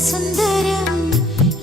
സുന്ദരം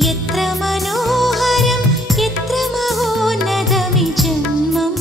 എത്ര മനോഹരം എത്ര മഹോന്നതമി ജന്മം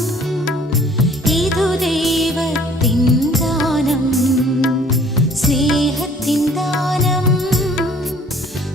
ഇതു ദൈവത്തിൻ ദാനം സ്നേഹത്തിൻ ദാനം.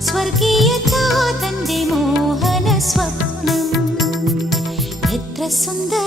സ്വർഗീയ മോഹന സ്വപ്നം എത്ര സുന്ദരം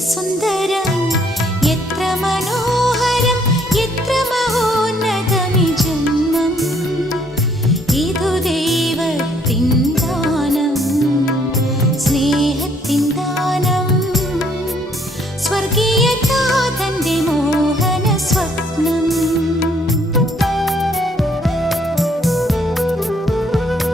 എത്ര സുന്ദരം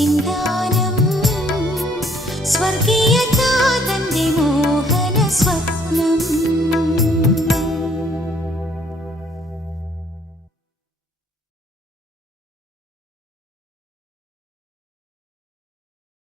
സ്നേഹത്തിൻ ദാനം സ്വർഗീയ മോഹന സ്വപ്നം